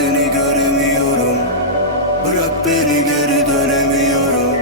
seni göremiyorum Bırak beni geri dönemiyorum.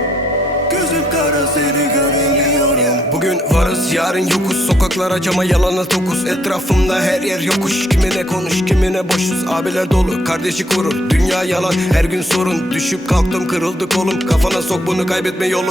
Gözüm kara seni göremiyorum. Bugün varız yarın yokuz. Sokaklara cama yalana dokuz Etrafımda her yer yokuş. Kimine konuş kimine boşuz. Abiler dolu kardeşi korur. Dünya yalan her gün sorun. Düşüp kalktım kırıldı kolum. Kafana sok bunu kaybetme yolu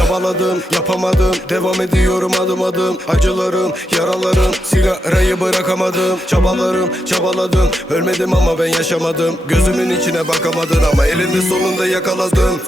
Çabaladım yapamadım Devam ediyorum adım adım. Acılarım yaralarım Sigarayı bırakamadım. Çabalarım çabaladım Ölmedim ama ben yaşamadım. Gözümün içine bakamadın ama elinde sonunda yakaladım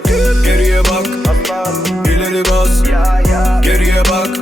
Geriye bak ileri bas. Geriye bak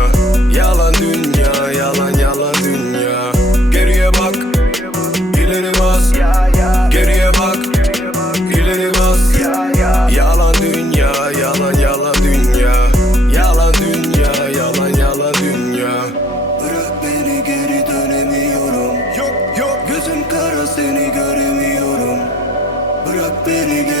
Bırak beni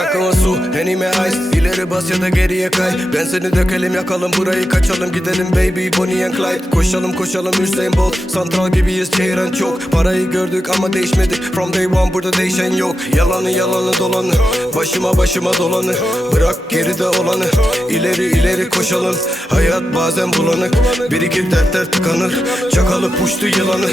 Rakıma su, henime ice. İleri bas ya da geriye kay. Ben seni dökelim yakalım burayı kaçalım. Gidelim baby Bonnie and Clyde. Koşalım koşalım Hüseyin Bolt. Santral gibiyiz çeviren çok. Parayı gördük ama değişmedik. From day one burada değişen yok. Yalanı yalanı dolanı. Başıma başıma dolanı. Bırak geride olanı. İleri ileri koşalım. Hayat bazen bulanık. Bir iki dertler tıkanır. Çakalı puştu yılanı.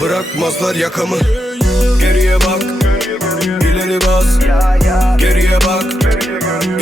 Bırakmazlar yakamı bas. Geriye bak